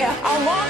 I want